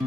Ти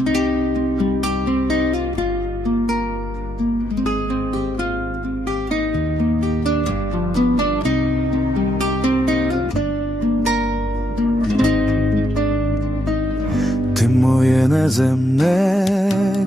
моє неземне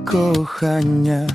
кохання,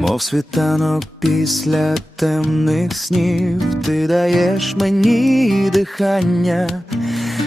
мов світанок після темних снів, ти даєш мені дихання,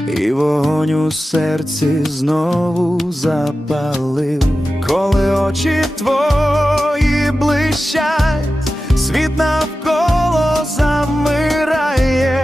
і вогонь у серці знову запалив, коли очі твої блищать, світ навколо замирає,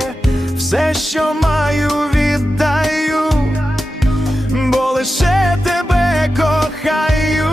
все, що маю, віддаю бо лише тебе кохаю,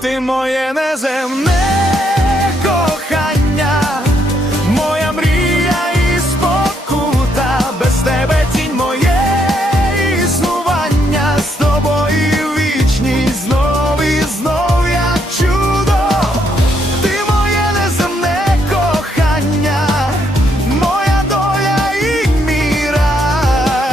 ти моє неземне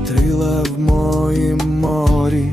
вітрила в моїм морі,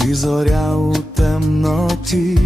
ти зоря у темноті,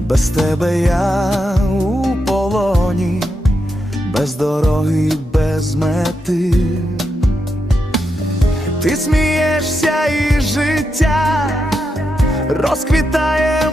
без тебе я у полоні, без дороги, без мети. Ти смієшся і життя розквітає,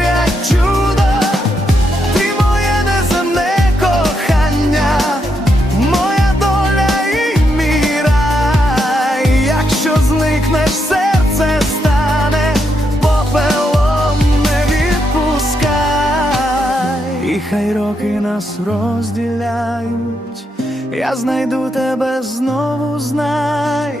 і хай роки нас розділяють, я знайду тебе знову, знай.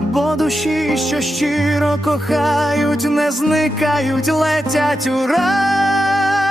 Бо душі, що щиро кохають, не зникають, летять у рай.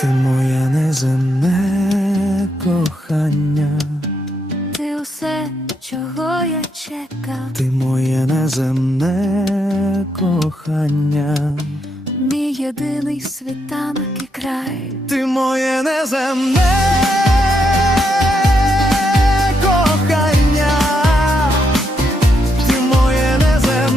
Ти моє неземне кохання, Ти усе, чого я чекав, ти моє неземне кохання, єдиний світанок і край. ти моє неземне